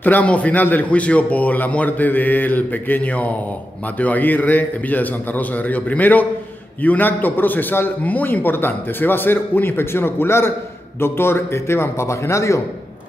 Tramo final del juicio por la muerte del pequeño Mateo Aguirre en Villa de Santa Rosa de Río Primero y un acto procesal muy importante. Se va a hacer una inspección ocular, doctor Esteban Papagenadio.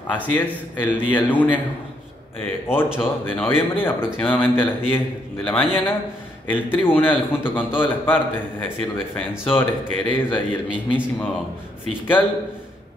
Así es, el día lunes 8 eh, de noviembre, aproximadamente a las 10 de la mañana, el tribunal, junto con todas las partes, es decir, defensores, querella y el mismísimo fiscal,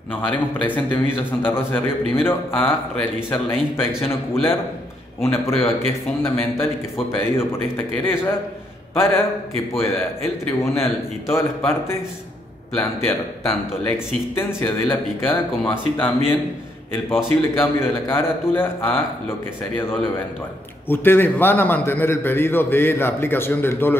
nos haremos presente en Villa Santa Rosa de Río primero a realizar la inspección ocular, una prueba que es fundamental y que fue pedido por esta querella, para que pueda el tribunal y todas las partes plantear tanto la existencia de la picada como así también el posible cambio de la carátula a lo que sería dolo eventual. ¿Ustedes van a mantener el pedido de la aplicación del dolo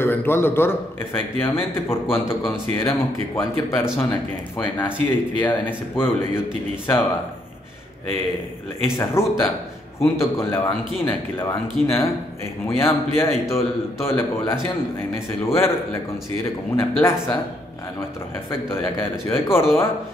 eventual, doctor? Efectivamente, por cuanto consideramos que cualquier persona que fue nacida y criada en ese pueblo y utilizaba eh, esa ruta junto con la banquina, que la banquina es muy amplia y toda la población en ese lugar la considera como una plaza, a nuestros efectos de acá de la ciudad de Córdoba,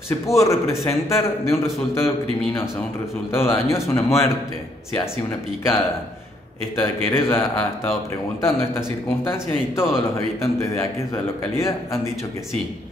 se pudo representar de un resultado criminoso, un resultado dañoso, una muerte, si hace una picada. Esta querella ha estado preguntando estas circunstancias y todos los habitantes de aquella localidad han dicho que sí,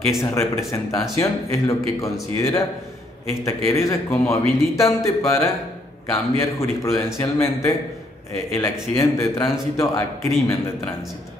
que esa representación es lo que considera esta querella como habilitante para cambiar jurisprudencialmente eh, el accidente de tránsito a crimen de tránsito.